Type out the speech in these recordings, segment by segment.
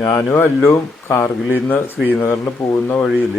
ഞാനും അല്ലും കാർഗിലിൽ നിന്ന് ശ്രീനഗറിന് പോകുന്ന വഴിയിൽ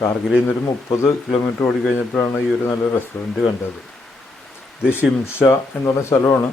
കാർഗിലിൽ നിന്നൊരു മുപ്പത് കിലോമീറ്റർ ഓടി കഴിഞ്ഞപ്പോഴാണ് ഈ ഒരു നല്ല റെസ്റ്റോറന്റ് കണ്ടത്. ഇത് ഷിംഷ എന്ന് പറഞ്ഞ സ്ഥലമാണ്.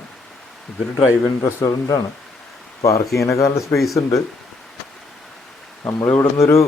ഇതൊരു ഡ്രൈവ് ഇൻ റെസ്റ്റോറന്റാണ് പാർക്കിങ്ങിനൊക്കെ നല്ല സ്പേസ് ഉണ്ട് നമ്മളിവിടെ നിന്നൊരു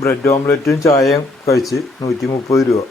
ബ്രെഡ് ഓംലെറ്റും ചായയും കഴിച്ച് നൂറ്റി മുപ്പത് രൂപ.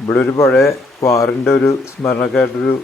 ഇവിടെ ഒരു പഴയ വാറിന്റെ ഒരു സ്മരണക്കായിട്ടൊരു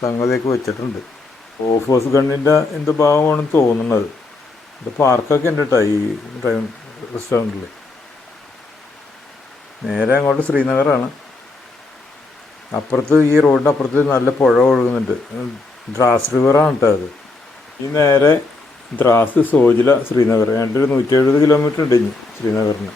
സംഗതിയൊക്കെ വെച്ചിട്ടുണ്ട്. ഓഫേഴ്സ് ഗണ്ണിന്റെ എന്ത് ഭാഗമാണെന്ന് തോന്നുന്നത്? ഇത് പാർക്കൊക്കെ ഉണ്ട് കേട്ടോ ഈ റെസ്റ്റോറന്റിൽ നേരെ അങ്ങോട്ട് ശ്രീനഗറാണ്. അപ്പുറത്ത് ഈ റോഡിന്റെ അപ്പുറത്ത് നല്ല പുഴ ഒഴുകുന്നുണ്ട്. ദ്രാസ് റിവറാണ് കേട്ടോ അത്. ഈ നേരെ ദ്രാസ് സോജില ശ്രീനഗർ. ഏതാണ്ട് ഒരു നൂറ്റി എഴുപത് കിലോമീറ്റർ ഉണ്ട് ഇനി ശ്രീനഗറിന്.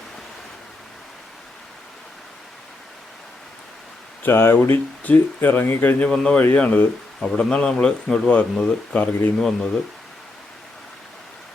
ചായ കുടിച്ച് ഇറങ്ങിക്കഴിഞ്ഞ് വന്ന വഴിയാണിത്. അവിടെ നിന്നാണ് നമ്മൾ ഇങ്ങോട്ട് വരുന്നത്. കാർഗിലിൽ നിന്ന് വന്നത്.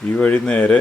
ഈ വഴി നേരെ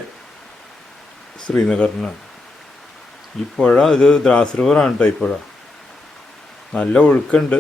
ശ്രീനഗറിനാണ്. ഈ പുഴ ഇത് ദ്രാസ് റിവറാണ് കേട്ടോ ഈ പുഴ. നല്ല ഒഴുക്കുണ്ട്.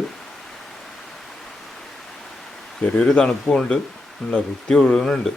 ചെറിയൊരു തണുപ്പുമുണ്ട് ഉണ്ട് വൃത്തി ഒഴുകുന്നുണ്ട്.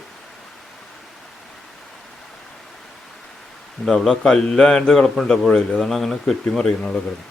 ഉണ്ട് അവിടെ കല്ലായത് കിടപ്പുണ്ട് പുഴയിൽ അതാണ് അങ്ങനെ കെട്ടിമറിയുന്നത് കിടന്ന്.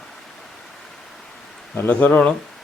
നല്ല സ്ഥലമാണ്.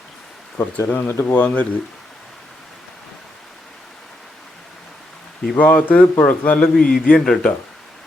കുറച്ച് നേരം നിന്നിട്ട് പോകാമെന്ന് കരുതി. ഈ ഭാഗത്ത് പുഴക്ക് നല്ല വീതിയുണ്ട് കേട്ടോ.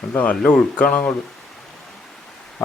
എന്താ നല്ല ഒഴുക്കാണ് അങ്ങോട്ട്.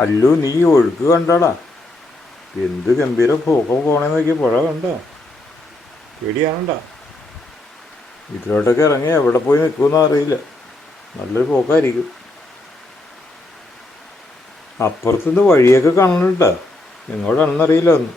അല്ലു നീ ഒഴുക്ക് കണ്ടാടാ. എന്ത് ഗംഭീര പോക്കം പോണേന്ന് നോക്കിയ പുഴ കണ്ടോ? പേടിയാണണ്ട ഇതിലോട്ടൊക്കെ ഇറങ്ങി എവിടെ പോയി നിൽക്കുമെന്ന് അറിയില്ല. നല്ലൊരു പോക്കായിരിക്കും. അപ്പുറത്തുനിന്ന് വഴിയൊക്കെ കാണുന്നുണ്ടോ എങ്ങോട്ടാണെന്നറിയില്ല ഒന്ന്.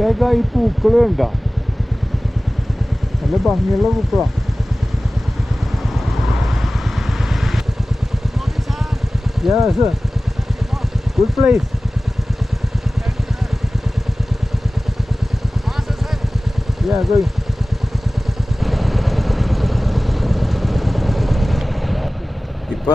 ഇവിടെയൊക്കെ ഈ പൂക്കൾ ഉണ്ട നല്ല ഭംഗിയുള്ള പൂക്കളാ. Yes, sir. Good place. Yeah,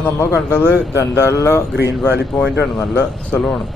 നമ്മൾ കണ്ടത് രണ്ടാളിലെ ഗ്രീൻ വാലി പോയിന്റ് ആണ്. നല്ല സ്ഥലമാണ്.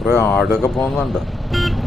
കുറേ ആടൊക്കെ പോകുന്നുണ്ട്.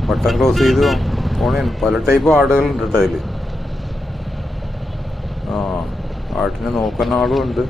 വട്ടം ക്ലോസ് ചെയ്ത്. പോണേണ് പല ടൈപ്പ് ആടുകളുണ്ട് കേട്ടോ അതിൽ ആ ആട്ടിനെ നോക്കുന്ന ആളും ഉണ്ട്.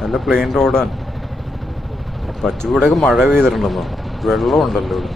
നല്ല പ്ലെയിൻ റോഡാണ് പച്ചപ്പിവിടെയൊക്കെ മഴ പെയ്തിട്ടുണ്ടെന്നോ? വെള്ളം ഉണ്ടല്ലോ ഇവിടെ.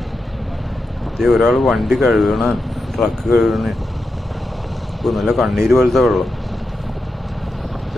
ഒരാൾ വണ്ടി കഴുകണ ട്രക്ക് കഴുകണ. ഇപ്പോൾ നല്ല കണ്ണീര് പോലത്തെ വെള്ളം.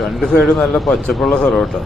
രണ്ട് സൈഡ് നല്ല പച്ചപ്പുള്ള സ്ഥലം കേട്ടോ.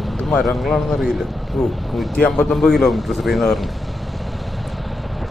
എന്ത് മരങ്ങളാണെന്നറിയില്ല. ഓ നൂറ്റി അമ്പത്തൊമ്പത് കിലോമീറ്റർ ശ്രീനഗറിന്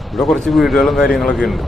ഇവിടെ കുറച്ച് വീടുകളും കാര്യങ്ങളൊക്കെ ഉണ്ട്.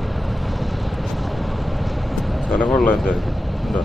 സ്ഥലം കൊള്ളാം എന്തായാലും. എന്താ?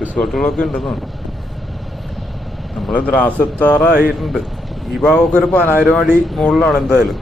റിസോർട്ടുകളൊക്കെ ഉണ്ടെന്നുണ്ട് നമ്മൾ ദ്രാസത്താറായിട്ടുണ്ട്. ഈ ഭാഗമൊക്കെ ഒരു പതിനായിരം അടി മുകളിലാണ് എന്തായാലും.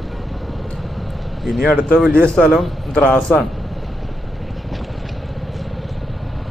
ഇനി അടുത്ത വലിയ സ്ഥലം ദ്രാസാണ്.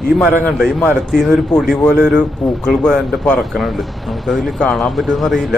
ഈ മരം കണ്ട? ഈ മരത്തിൽ നിന്ന് ഒരു പൊടി പോലെ ഒരു പൂക്കൾ എന്റെ പറക്കണുണ്ട്. നമുക്കതിൽ കാണാൻ പറ്റുമെന്നറിയില്ല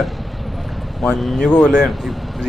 മഞ്ഞ് പോലെയാണ്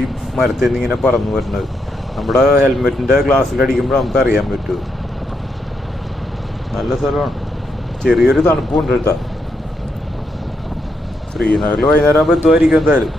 ഈ മരത്തിൽ നിന്ന് ഇങ്ങനെ പറന്നു വരുന്നത്. നമ്മുടെ ഹെൽമെറ്റിന്റെ ഗ്ലാസ്സിൽ അടിക്കുമ്പോൾ നമുക്ക് അറിയാൻ പറ്റും. നല്ല സ്ഥലമാണ്. ചെറിയൊരു തണുപ്പുണ്ട് കേട്ടോ. ശ്രീനഗറിൽ വൈകുന്നേരം ആകുമ്പോൾ എത്തുമായിരിക്കും എന്തായാലും.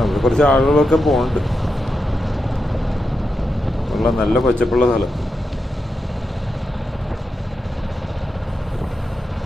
അവിടെ കുറച്ച് ആളുകളൊക്കെ പോകുന്നുണ്ട് ഉള്ള നല്ല പച്ചപ്പുള്ള സ്ഥലം.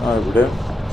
ആ ഇവിടെ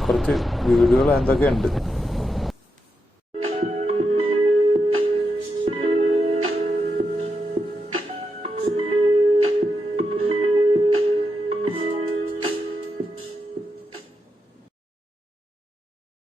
കുറച്ച് വീടുകൾ എന്തൊക്കെ ഉണ്ട്